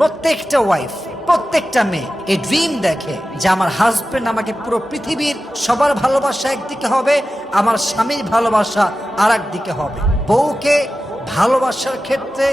প্রত্যেকটা ওয়াইফ প্রত্যেকটা মেয়ে এই ড্রিম দেখে যে আমার হাজবেন্ড আমাকে পুরো পৃথিবীর সবার ভালোবাসা একদিকে হবে, আমার স্বামীর ভালোবাসা আর একদিকে হবে। বউকে ভালোবাসার ক্ষেত্রে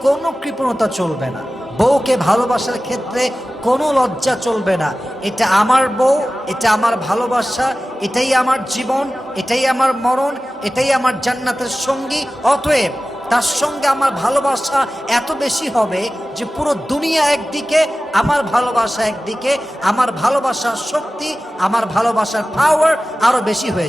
কোনো কৃপণতা চলবে না। বউকে ভালোবাসার ক্ষেত্রে কোনো লজ্জা চলবে না। এটা আমার বউ, এটা আমার ভালোবাসা, এটাই আমার জীবন, এটাই আমার মরণ, এটাই আমার জান্নাতের সঙ্গী। অতএব তার সঙ্গে আমার ভালোবাসা এত বেশি হবে যে পুরো দুনিয়া একদিকে, আমার ভালোবাসা একদিকে, আমার ভালোবাসার শক্তি, আমার ভালোবাসার পাওয়ার আরও বেশি হয়ে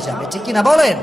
যাবে। ঠিক কিনা বলেন?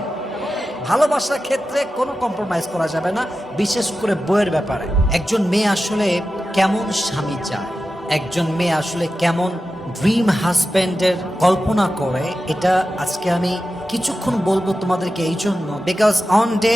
ভালোবাসার ক্ষেত্রে কোনো কম্প্রোমাইজ করা যাবে না, বিশেষ করে বইয়ের ব্যাপারে। একজন মেয়ে আসলে কেমন স্বামী চায়? একজন মেয়ে আসলে কেমন ড্রিম হাজব্যান্ডের কল্পনা করে? এটা আজকে আমি কিছুক্ষণ বলব তোমাদেরকে এই জন্য because one day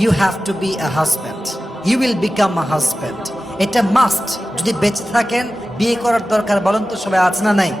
you have to be a husband you will become a husband এটা মাস্ট যদি বেঁচে থাকেন, বিয়ে করার দরকার, বলেন তো সবাই আছে না নাই?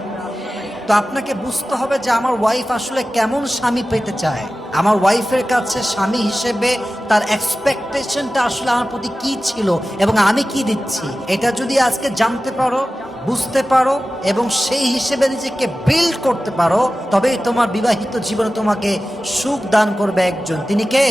তো আপনাকে বুঝতে হবে যে আমার ওয়াইফ আসলে কেমন স্বামী পেতে চায়। আমার ওয়াইফের কাছে স্বামী হিসেবে তার এক্সপেকটেশনটা আসলে আমার প্রতি কি ছিল এবং আমি কি দিচ্ছি? এটা যদি আজকে জানতে পারো বুঝতে পারো এবং সেই হিসেবে নিজেকে বিল্ড করতে পারো, তবেই তোমার বিবাহিত জীবনে তোমাকে সুখ দান করবে একজন। তিনি কে?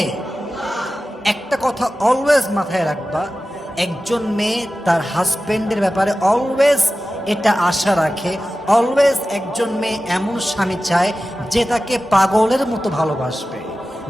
একটা কথা অলওয়েজ মাথায় রাখবা, একজন মেয়ে তার হাজব্যান্ডের ব্যাপারে অলওয়েজ এটা আশা রাখে। অলওয়েজ একজন মেয়ে এমন স্বামী চায় যে তাকে পাগলের মতো ভালোবাসবে,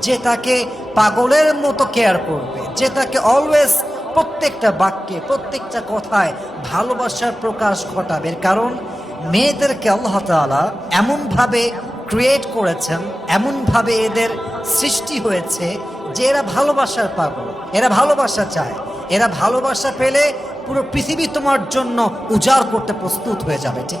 যে তাকে পাগলের মতো কেয়ার করবে, যে তাকে অলওয়েজ প্রত্যেকটা বাক্যে, প্রত্যেকটা কথায় ভালোবাসার প্রকাশ ঘটাবে। কারণ, মেয়েদেরকে আল্লাহ তাআলা এমনভাবে ক্রিয়েট করেছেন, এমনভাবে এদের সৃষ্টি হয়েছে যে এরা ভালোবাসার পাগল, এরা ভালোবাসা চায়। এরা ভালোবাসা পেলে পুরো পৃথিবী তোমার জন্য উজাড় করতে প্রস্তুত হয়ে যাবে। ঠিক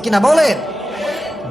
কিনা বলেন?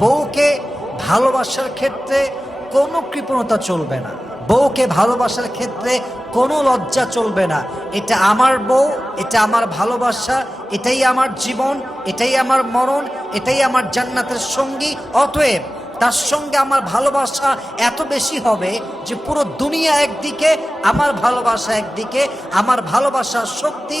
বউকে ভালোবাসার ক্ষেত্রে কোনো কৃপণতা চলবে না। বউকে ভালোবাসার ক্ষেত্রে কোনো লজ্জা চলবে না। এটা আমার বউ, এটা আমার ভালোবাসা, এটাই আমার জীবন, এটাই আমার মরণ, এটাই আমার জান্নাতের সঙ্গী। অতএব তার সঙ্গে আমার ভালোবাসা এত বেশি হবে যে পুরো দুনিয়া একদিকে, আমার ভালোবাসা একদিকে, আমার ভালোবাসার শক্তি,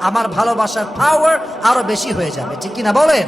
আমার ভালোবাসার পাওয়ার আরও বেশি হয়ে যাবে। ঠিক কিনা বলেন?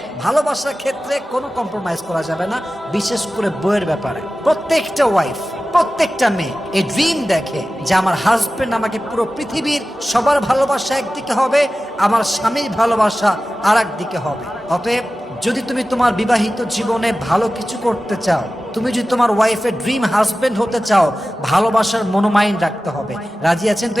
ভালোবাসার ক্ষেত্রে কোনো কম্প্রোমাইজ করা যাবে না, বিশেষ করে বইয়ের ব্যাপারে। প্রত্যেকটা ওয়াইফ প্রত্যেকটা মেয়ে এই ড্রিম দেখে যে আমার হাজবেন্ড আমাকে পুরো পৃথিবীর সবার ভালোবাসা একদিকে হবে, আমার স্বামীর ভালোবাসা আর একদিকে হবে। অতএব যদি তুমি তোমার বিবাহিত জীবনে ভালো কিছু করতে চাও, তুমি যদি তোমার ওয়াইফের ড্রিম হাজবেন্ড হতে চাও, ভালোবাসার মনোমাইন্ড রাখতে হবে। রাজি আছেন তো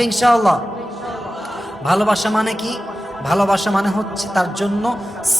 ইনশাআল্লাহ? ভালোবাসা মানে কি? ভালোবাসা মানে হচ্ছে তার জন্য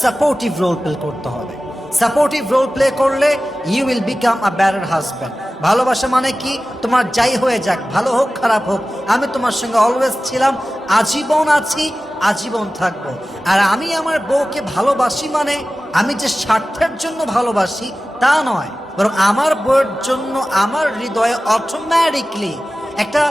সাপোর্টিভ রোল প্লে করতে হবে। সাপোর্টিভ রোল প্লে করলে you will become a better husband ভালোবাসা মানে কি? তোমার যাই হয়ে যাক, ভালো হোক, খারাপ হোক, আমি তোমার সঙ্গে অলওয়েজ ছিলাম, আজীবন আছি, আজীবন থাকব। আর আমি আমার বউকে ভালোবাসি মানে আমি যে স্বার্থের জন্য ভালোবাসি তা নয়, বরং আমার বউয়ের জন্য আমার হৃদয়ে অটোমেটিকলি একটা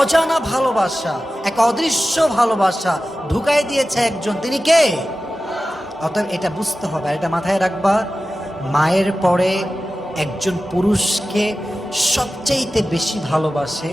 অজানা ভালোবাসা, এক অদৃশ্য ভালোবাসা ঢুকাই দিয়েছে একজন। তিনি কে? অতএব এটা বুঝতে হবে আর এটা মাথায় রাখবা, মায়ের পরে একজন পুরুষকে সবচাইতে বেশি ভালোবাসে,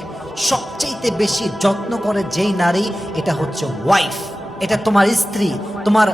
সবচাইতে বেশি যত্ন করে যেই নারী, এটা হচ্ছে ওয়াইফ এটা তোমার স্ত্রী, তোমার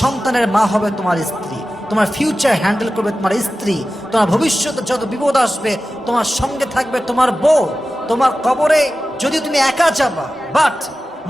সন্তানের মা হবে তোমার স্ত্রী, তোমার ফিউচার হ্যান্ডেল করবে তোমার স্ত্রী, তোমার ভবিষ্যতে যত বিপদ আসবে, তোমার সঙ্গে থাকবে তোমার বউ, তোমার কবরে যদি তুমি একা যাবা বাট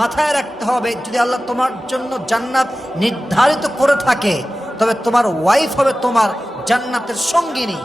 মাথায় রাখতে হবে, যদি আল্লাহ তোমার জন্য জান্নাত নির্ধারিত করে থাকে, তবে তোমার ওয়াইফ হবে তোমার জান্নাতের সঙ্গিনী।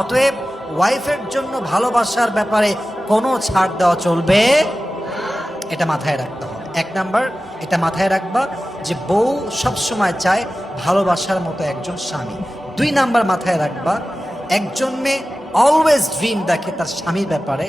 অতএব ওয়াইফের জন্য ভালোবাসার ব্যাপারে কোনো ছাড় দেওয়া চলবে এটা মাথায় রাখতে হবে। এক নাম্বার, এটা মাথায় রাখবা যে বউ সবসময় চায় ভালোবাসার মতো একজন স্বামী। দুই নাম্বার মাথায় রাখবা, একজন মেয়ে অলওয়েজ ড্রিম দেখে তার স্বামীর ব্যাপারে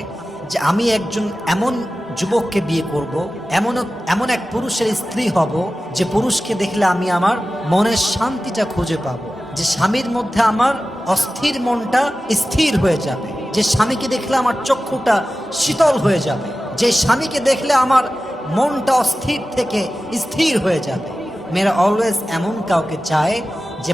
যে আমি একজন এমন যুবককে বিয়ে করব, এমন এমন এক পুরুষের স্ত্রী হব যে পুরুষকে দেখলে আমি আমার মনের শান্তিটা খুঁজে পাবো। যে স্বামীর মধ্যে আমার অস্থির মনটা স্থির হয়ে যাবে। যে স্বামীকে দেখলে আমার চক্ষুটা শীতল হয়ে যাবে। যে স্বামীকে দেখলে আমার মনটা অস্থির থেকে স্থির হয়ে যাবে। মেয়েরা অলওয়েজ এমন কাউকে চায় যে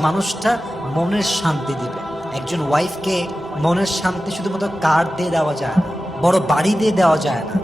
মানুষটা মনের শান্তি দিবে। একজন ওয়াইফকে মনের শান্তি শুধুমাত্র কার দিয়ে দেওয়া যায় না। বড় বাড়ি দিয়ে দেওয়া যায় না।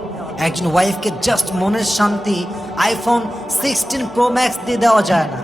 একজন ওয়াইফকে জাস্ট মনের শান্তি আইফোন সিক্সটিন প্রো ম্যাক্স দিয়ে দেওয়া যায় না।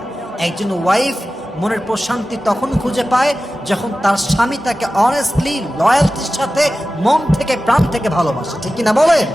একজন ওয়াইফ মনের প্রশান্তি তখন খুঁজে পায় যখন তার স্বামী তাকে অনেস্টলি লয়ালটির সাথে মন থেকে, প্রাণ থেকে ভালোবাসে। ঠিক কিনা বলেন?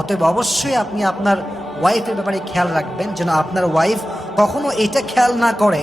অতএব অবশ্যই আপনি আপনার ওয়াইফের ব্যাপারে খেয়াল রাখবেন যেন আপনার ওয়াইফ কখনো এটা খেয়াল না করে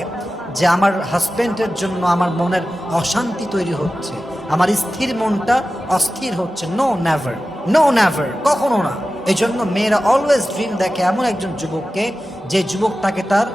যে আমার হাজব্যান্ডের জন্য আমার মনের অশান্তি তৈরি হচ্ছে। আমার স্থির মনটা অস্থির হচ্ছে। নো নেভার নো নেভার কখনো না। এই জন্য মেয়েরা অলওয়েজ ড্রিম দেখে এমন একজন যুবককে যে যুবক তাকে তার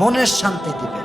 মনের শান্তি দিবে।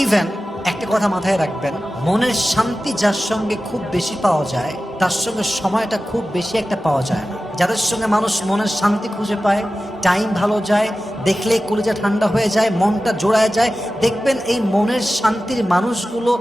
ইভেন একটা কথা মাথায় রাখবেন, মনের শান্তি যার সঙ্গে খুব বেশি পাওয়া যায়, তার সঙ্গে সময়টা খুব বেশি একটা পাওয়া যায় না। যাদের সঙ্গে মানুষ মনের শান্তি খুঁজে পায় টাইম ভালো যায়, দেখলে কলিজা ঠান্ডা হয়ে যায়, মনটা জোড়ায় যায়, দেখবেন এই মনের শান্তির মানুষগুলো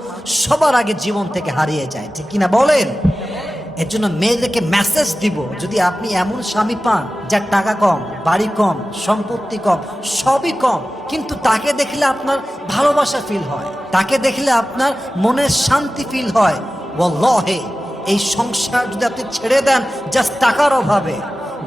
সবার আগে জীবন থেকে হারিয়ে যায়। ঠিক কিনা বলেন? এর জন্য মেয়েদেরকে মেসেজ দিব, যদি আপনি এমন স্বামী পান যার টাকা কম, বাড়ি কম, সম্পত্তি কম, সবই কম, কিন্তু তাকে দেখলে আপনার ভালোবাসা ফিল হয়, তাকে দেখলে আপনার মনের শান্তি ফিল হয়, ওয়াল্লাহে, এই সংসার যদি আপনি ছেড়ে দেন জাস্ট টাকার অভাবে,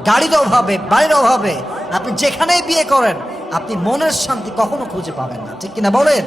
গাড়ির অভাবে, বাড়ির অভাবে, আপনি যেখানেই বিয়ে করেন, আপনি মনের শান্তি কখনো খুঁজে পাবেন না, ঠিক কিনা বলেন?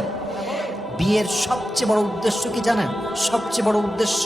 বিয়ের সবচেয়ে বড় উদ্দেশ্য কি জানেন? সবচেয়ে বড় উদ্দেশ্য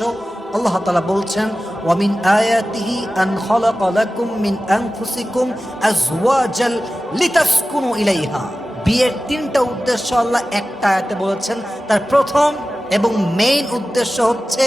আল্লাহ তালা বলছেন, ওয়ামিন আয়াতিহি আন খালাকা লাকুম মিন আনফুসিকুম আজওয়াজাল লিতাসকুনু ইলাইহা। বিয়ের তিনটা উদ্দেশ্য আল্লাহ একটা আয়াতে বলেছেন। তার প্রথম এবং মেইন উদ্দেশ্য হচ্ছে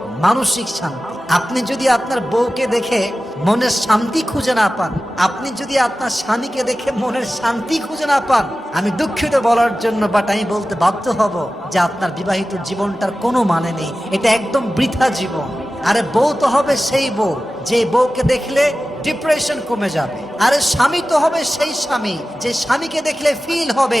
মানসিক শান্তি। আপনি যদি আপনার বউকে দেখে মনের শান্তি খুঁজে না পান, আপনি যদি আপনার স্বামীকে দেখে মনের শান্তি খুঁজে না পান, আমি দুঃখিত বলার জন্য বাট আমি বলতে বাধ্য হব যে আপনার বিবাহিত জীবনটার কোনো মানে নেই। এটা একদম বৃথা জীবন। আরে বউ তো হবে সেই বউ, যে বউকে দেখলে ডিপ্রেশন কমে যাবে। আরে স্বামী তো হবে সেই স্বামী, যে স্বামীকে দেখলে ফিল হবে,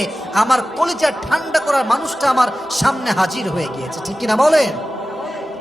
আমার কলিজা ঠান্ডা করার মানুষটা আমার সামনে হাজির হয়ে গিয়েছে। ঠিক কিনা বলেন?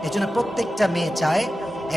এই জন্য প্রত্যেকটা মেয়ে চায়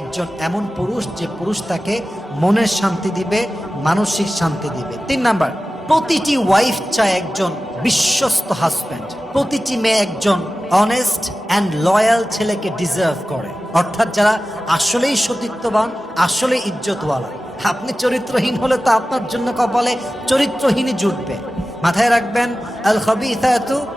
একজন এমন পুরুষ যে পুরুষ তাকে মনের শান্তি দিবে, মানসিক শান্তি দিবে। তিন নাম্বার, প্রতিটি ওয়াইফ চায় একজন বিশ্বস্ত হাজব্যান্ড প্রতিটি মেয়ে একজন অনেস্ট অ্যান্ড লয়াল ছেলেকে ডিজার্ভ করে। অর্থাৎ যারা আসলেই সতীত্ববান আসলে ইজ্জতওয়ালা। আপনি চরিত্রহীন হলে তো আপনার জন্য কপালে চরিত্রহীনই জুটবে। মাথায় রাখবেন আল খাবিথাতু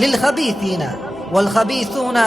লিল খাবিথুনা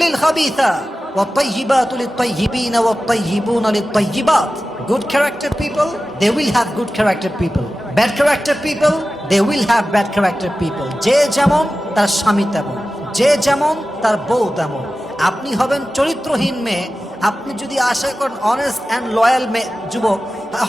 লিল খাবিথা والطيبات للطيبين والطيبون للطيبات good character people they will have good character people bad character people they will have bad character people যে যেমন তার স্বামী তেমন যে যেমন তার বউ তেমন আপনি হবেন চরিত্রহীন মেয়ে আপনি যদি আশা করেন অনেস্ট অ্যান্ড লয়াল মেয়ে যুবক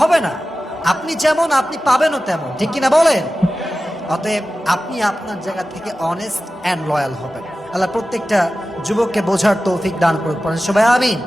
হবে না আপনি যেমন আপনি পাবেনও তেমন ঠিক কিনা বলেন অতএব আপনি আপনার জায়গা থেকে অনেস্ট অ্যান্ড লয়াল হবেন আল্লাহ প্রত্যেকটা যুবককে বোঝার তৌফিক দান করুক, পড়েন সবাই, আমিন।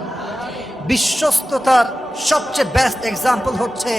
বিশ্বস্ততার সবচেয়ে বেস্ট এক্সাম্পল হচ্ছে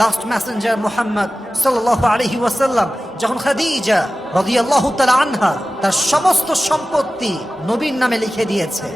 লাস্ট ম্যাসেঞ্জার মোহাম্মদ সাল্লাহ আলহি ওয়াসাল্লাম, যখন খাদিজা রদিয়াল্লাহ তালা আনহা তার সমস্ত সম্পত্তি নবীর নামে লিখে দিয়েছে।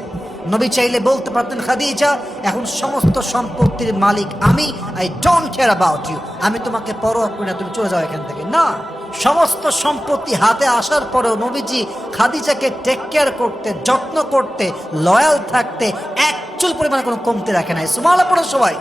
নবী চাইলে বলতে পারতেন, খাদিজা, এখন সমস্ত সম্পত্তির মালিক আমি I don't care about you আমি তোমাকে পরোয়া করি না, তুমি চলে যাও এখান থেকে। না সমস্ত সম্পত্তি হাতে আসার পরেও নবীজি খাদিজাকে টেক কেয়ার করতে, যত্ন করতে লয়াল থাকতে এক চুল পরিমাণে কোনো কমতে রাখে নাই। সুমালা পড়ে সবাই।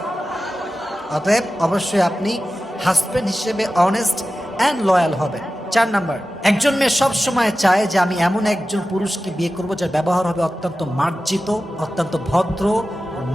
অতএব অবশ্যই আপনি হাজব্যান্ড হিসেবে অনেস্ট অ্যান্ড লয়াল হবেন। চার নাম্বার, একজন মেয়ে সব সময় চায় যে আমি এমন একজন পুরুষকে বিয়ে করব যার ব্যবহার হবে অত্যন্ত মার্জিত, অত্যন্ত ভদ্র,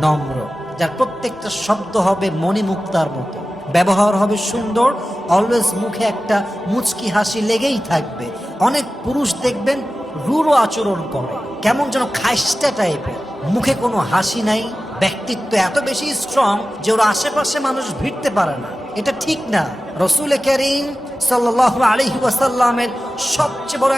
নম্র, যার প্রত্যেকটা শব্দ হবে মণিমুক্তার মতো। ব্যবহার হবে সুন্দর অলওয়েজ মুখে একটা মুচকি হাসি লেগেই থাকবে। অনেক পুরুষ দেখবেন রুড়ো আচরণ করে, কেমন যেন খাইস্টা টাইপের। মুখে কোনো হাসি নাই, ব্যক্তিত্ব এত বেশি স্ট্রং যে ওর আশেপাশে মানুষ ভিড়তে পারে না। এটা ঠিক না। রসুল করিম সাল্লাহ আলহি ওয়াসাল্লামের সবচেয়ে বড়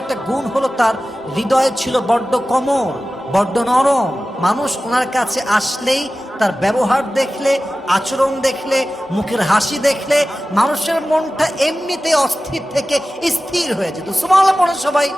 একটা গুণ হলো তার হৃদয় ছিল বড্ড কোমল। বড্ড নরম। মানুষ ওনার কাছে আসলেই তার ব্যবহার দেখলে, আচরণ দেখলে, মুখের হাসি দেখলে মানুষের মনটা এমনিতে অস্থির থেকে স্থির হয়ে যেত। সুমালা পড়ে সবাই।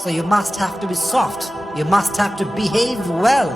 So you must have to be soft you must have to behave well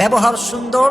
ব্যবহার সুন্দর,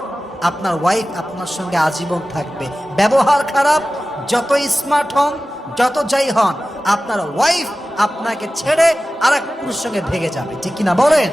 আপনার ওয়াইফ আপনার সঙ্গে আজীবন থাকবে। ব্যবহার খারাপ যত স্মার্ট হন, যত যাই হন, আপনার ওয়াইফ আপনাকে ছেড়ে আর এক পুরুষ সঙ্গে ভেগে যাবে। ঠিক কিনা বলেন?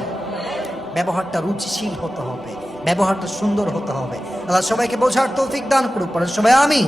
ব্যবহারটা রুচিশীল হতে হবে, ব্যবহারটা সুন্দর হতে হবে। আল্লাহ সবাইকে বোঝার তৌফিক দান করুক পরে সবাই আমি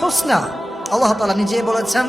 হুসনা। আল্লাহ তালা নিজে বলেছেন,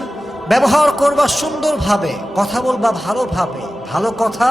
ব্যবহার করবা সুন্দরভাবে, কথা বলবা ভালোভাবে, ভালো কথা,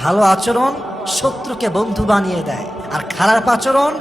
ভালো আচরণ শত্রুকে বন্ধু বানিয়ে দেয়, আর খারাপ আচরণ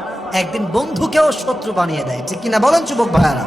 একদিন বন্ধুকেও শত্রু বানিয়ে দেয়। ঠিক কিনা বলেন যুবক ভাইয়ারা?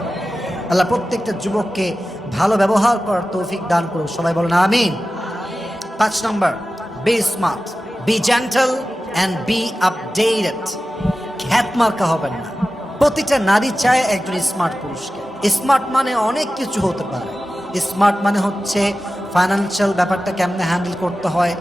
আল্লাহ প্রত্যেকটা যুবককে ভালো ব্যবহার করার তৌফিক দান করুক, সবাই বলেন আমিন। পাঁচ নম্বর be smart be gentle and be updated খ্যাত মার্কা হবেন না। প্রতিটা নারী চায় একজন স্মার্ট পুরুষকে। স্মার্ট মানে অনেক কিছু হতে পারে। স্মার্ট মানে হচ্ছে ফাইন্যান্সিয়াল ব্যাপারটা কেমনে হ্যান্ডেল করতে হয়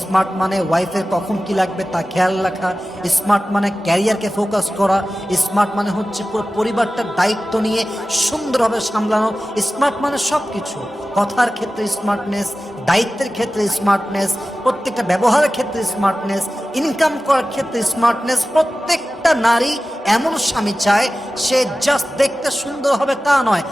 স্মার্ট মানে ওয়াইফের কখন কি লাগবে তা খেয়াল রাখা। স্মার্ট মানে ক্যারিয়ারকে ফোকাস করা। স্মার্ট মানে হচ্ছে পুরো পরিবারটার দায়িত্ব নিয়ে সুন্দরভাবে সামলানো। স্মার্ট মানে সব কিছু কথার ক্ষেত্রে স্মার্টনেস দায়িত্বের ক্ষেত্রে স্মার্টনেস প্রত্যেকটা ব্যবহারের ক্ষেত্রে স্মার্টনেস ইনকাম করার ক্ষেত্রে স্মার্টনেস প্রত্যেকটা নারী এমন স্বামী চায়, সে জাস্ট দেখতে সুন্দর হবে তা নয়।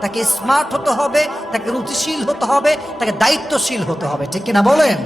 তাকে স্মার্ট হতে হবে, তাকে রুচিশীল হতে হবে, তাকে দায়িত্বশীল হতে হবে। ঠিক কিনা বলেন?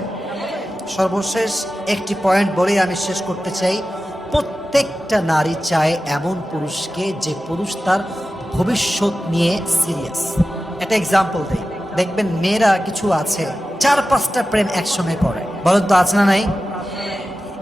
সর্বশেষ একটি পয়েন্ট বলেই আমি শেষ করতে চাই। প্রত্যেকটা নারী চায় এমন পুরুষকে যে পুরুষ তার ভবিষ্যৎ নিয়ে সিরিয়াস একটা এক্সাম্পল দেই। দেখবেন মেয়েরা কিছু আছে, চার পাঁচটা প্রেম একসঙ্গে করে। বলেন তো আছে না নাই?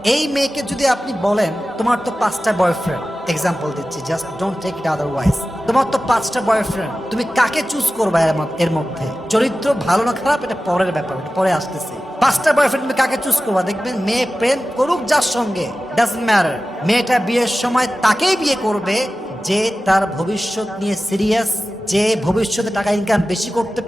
এই মেয়েকে যদি আপনি বলেন, তোমার তো পাঁচটা বয়ফ্রেন্ড এক্সাম্পল দিচ্ছি just don't take it otherwise তোমার তো পাঁচটা বয়ফ্রেন্ড তুমি কাকে চুজ করবা এর মধ্যে- চরিত্র ভালো না খারাপ, এটা পরের ব্যাপার, এটা পরে আসতেছে। পাঁচটা বয়ফ্রেন্ড তুমি কাকে চুজ করবা? দেখবেন মেয়ে প্রেম করুক যার সঙ্গে ডাজন্ট ম্যাটার মেয়েটা বিয়ের সময় তাকেই বিয়ে করবে যে তার ভবিষ্যৎ নিয়ে সিরিয়াস যে ভবিষ্যতে টাকা ইনকাম বেশি করতে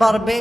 পারবে,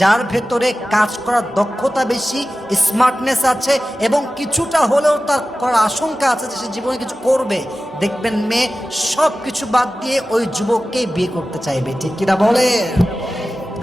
যার ভেতরে কাজ করার দক্ষতা বেশি স্মার্টনেস আছে এবং কিছুটা হলেও তার করার আশঙ্কা আছে যে সে জীবনে কিছু করবে। দেখবেন মেয়ে সব কিছু বাদ দিয়ে ওই যুবককেই বিয়ে করতে চাইবে, ঠিক কিনা বলে?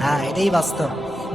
হ্যাঁ এটাই বাস্তব।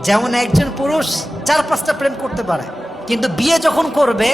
যেমন একজন পুরুষ চার পাঁচটা প্রেম করতে পারে, কিন্তু বিয়ে যখন করবে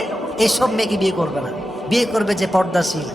এইসব মেয়েকে বিয়ে করবে না। বিয়ে করবে যে পর্দাশীল,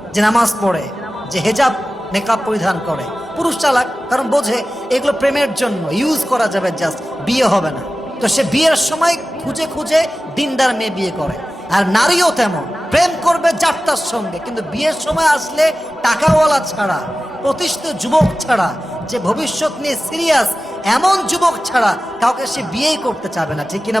যে নামাজ পড়ে, যে হেজাব মেকআপ পরিধান করে। পুরুষ চালাক, কারণ বোঝে এগুলো প্রেমের জন্য ইউজ করা যাবে জাস্ট বিয়ে হবে না। তো সে বিয়ের সময় খুঁজে খুঁজে দিনদার মেয়ে বিয়ে করে। আর নারীও তেমন, প্রেম করবে যাত্রার সঙ্গে, কিন্তু বিয়ের সময় আসলে টাকাওয়ালা ছাড়া, প্রতিষ্ঠিত যুবক ছাড়া, যে ভবিষ্যৎ নিয়ে সিরিয়াস এমন যুবক ছাড়া কাউকে সে বিয়েই করতে চাবে না, ঠিক কিনা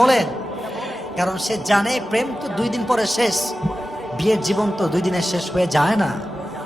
বলেন? কারণ সে জানে প্রেম তো দুই দিন পরে শেষ, বিয়ের জীবন তো দুই দিনে শেষ হয়ে যায় না।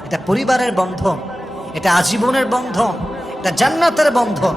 এটা পরিবারের বন্ধন এটা আজীবনের বন্ধন, এটা জান্নাতের বন্ধন।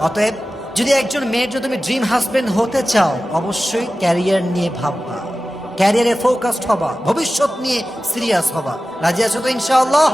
অতএব, যদি একজন মেয়ের যদি তুমি ড্রিম হাজবেন্ড হতে চাও, অবশ্যই ক্যারিয়ার নিয়ে ভাববা। ক্যারিয়ারে ফোকাসড হবা, ভবিষ্যৎ নিয়ে সিরিয়াস হবা। রাজি আছো তো ইনশাআল্লাহ?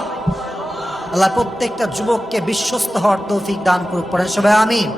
আল্লাহ প্রত্যেকটা যুবককে বিশ্বস্ত হওয়ার তৌফিক দান করুক, পড়েন সবাই আমিন।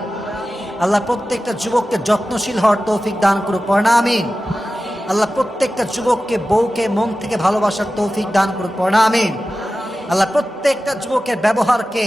আল্লাহ প্রত্যেকটা যুবককে যত্নশীল হওয়ার তৌফিক দান করুক, পড়েন আমিন। আল্লাহ প্রত্যেকটা যুবককে বউকে মন থেকে ভালোবাসার তৌফিক দান করুক, পড়েন আমিন। আল্লাহ প্রত্যেকটা যুবকের ব্যবহারকে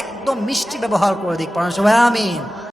একদম মিষ্টি ব্যবহার করে দিক। পড়ানো সবাই আমিন।